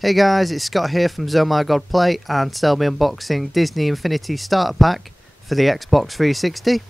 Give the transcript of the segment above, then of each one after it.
Hey guys, it's Scott here from My God Play and today I'll be unboxing Disney Infinity Starter Pack for the Xbox 360.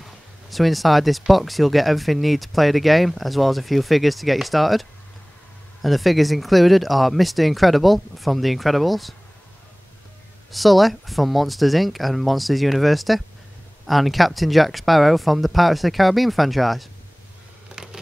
So inside this box you'll get everything you need to play the game as well as a few figures to get you started. And the figures included are Mr. Incredible from The Incredibles, Sully from Monsters Inc. and Monsters University, and Captain Jack Sparrow from the Pirates of the Caribbean franchise.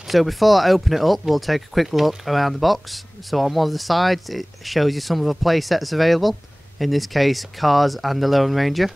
So before I open it up, we'll take a quick look around the box. So on one of the sides, it shows you some of the play sets available. In this case, Cars and the Lone Ranger.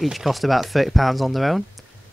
Each cost about £30 on their own.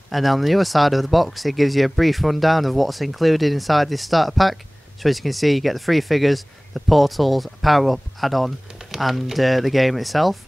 And on the other side of the box, it gives you a brief rundown of what's included inside this starter pack. So as you can see, you get the three figures, the portals, a power-up add-on, and uh, the game itself.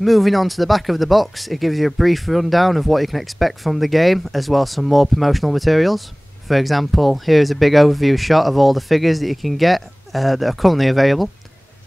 Moving on to the back of the box, it gives you a brief rundown of what you can expect from the game, as well as some more promotional materials. For example, here's a big overview shot of all the figures that you can get uh, that are currently available,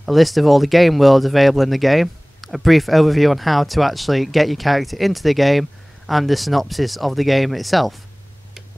a list of all the game worlds available in the game, a brief overview on how to actually get your character into the game, and a synopsis of the game itself.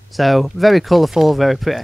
So, very colourful, very pretty.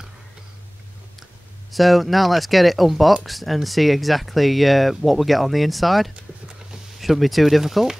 So, now let's get it unboxed and see exactly uh, what we get on the inside. Shouldn't be too difficult.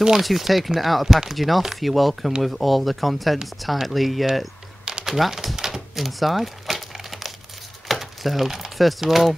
So once you've taken the outer packaging off, you're welcome with all the contents tightly uh, wrapped inside. So first of all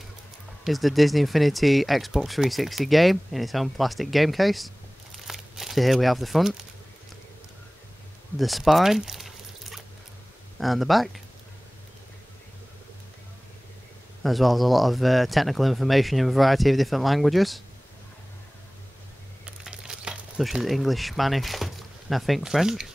is the Disney Infinity Xbox 360 game in its own plastic game case. So here we have the front, the spine, and the back. As well as a lot of uh, technical information in a variety of different languages such as English, Spanish, and I think French.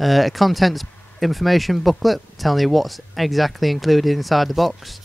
Uh, a contents information booklet telling you what's exactly included inside the box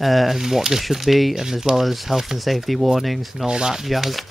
uh, and what this should be, and as well as health and safety warnings and all that jazz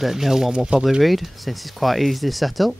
that no one will probably read since it's quite easy to set up.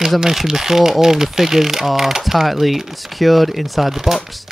As I mentioned before, all the figures are tightly secured inside the box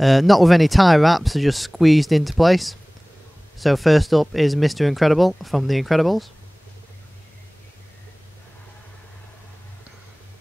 uh, not with any tie wraps, they're just squeezed into place. So first up is Mr. Incredible from The Incredibles.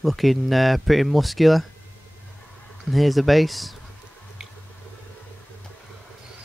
Looking uh, pretty muscular. And here's the base.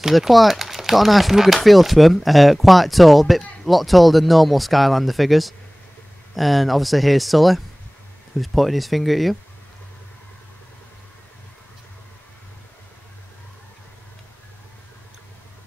So they're quite got a nice rugged feel to them. Uh, quite tall, a bit lot taller than normal Skylander figures. And obviously here's Sully, who's pointing his finger at you.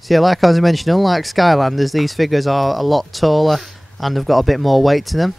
Yeah, like I was mentioning, unlike Skylanders, these figures are a lot taller and they've got a bit more weight to them.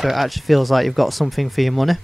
So it actually feels like you've got something for your money.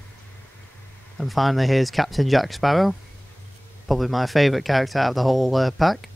And finally here's Captain Jack Sparrow. Probably my favourite character out of the whole uh, pack.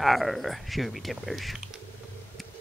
Arr, shooby timbers.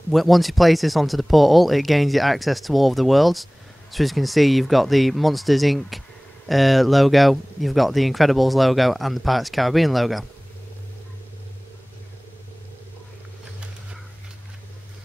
Once you place this onto the portal, it gains you access to all of the worlds. So as you can see, you've got the Monsters Inc uh, logo, you've got the Incredibles logo and the Pirates Caribbean logo.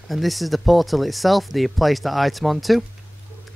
And this is the portal itself that you place that item onto.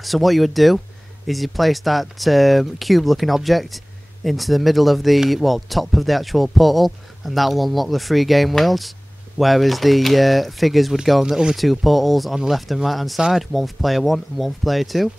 So what you would do is you place that um, cube looking object into the middle of the, well, top of the actual portal and that will unlock the free game worlds. Whereas the uh, figures would go on the other two portals on the left and right hand side, one for player 1 and one for player 2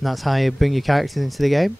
and that's how you bring your characters into the game.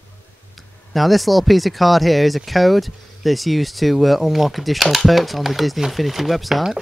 Now this little piece of card here is a code that's used to uh, unlock additional perks on the Disney Infinity website.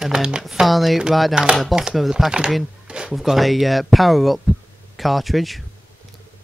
And then finally, right down at the bottom of the packaging, we've got a uh, power-up cartridge,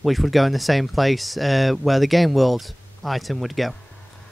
which would go in the same place uh, where the Game World item would go.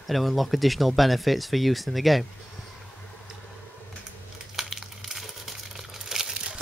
And it will unlock additional benefits for use in the game.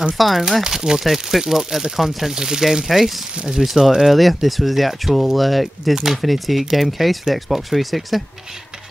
And finally, we'll take a quick look at the contents of the game case. As we saw earlier, this was the actual uh, Disney Infinity game case for the Xbox 360.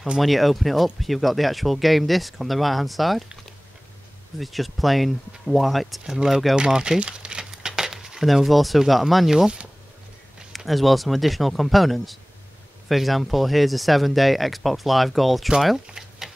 And when you open it up, you've got the actual game disc on the right hand side. It's just plain white and logo marquee. And then we've also got a manual, as well as some additional components. For example, here's a 7 day Xbox Live Gold trial.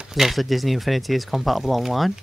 because obviously Disney Infinity is compatible online.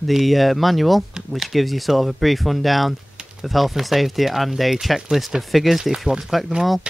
The uh, manual, which gives you sort of a brief rundown of health and safety and a checklist of figures if you want to collect them all.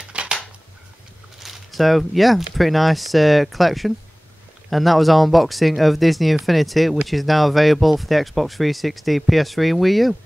So yeah, pretty nice uh, collection. And that was our unboxing of Disney Infinity, which is now available for the Xbox 360, PS3 and Wii U.